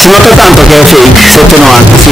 si nota tanto che è fake 790 sì.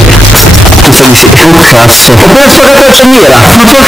Penso di sì Cazzo. ho perso che pezzo mira non ti ho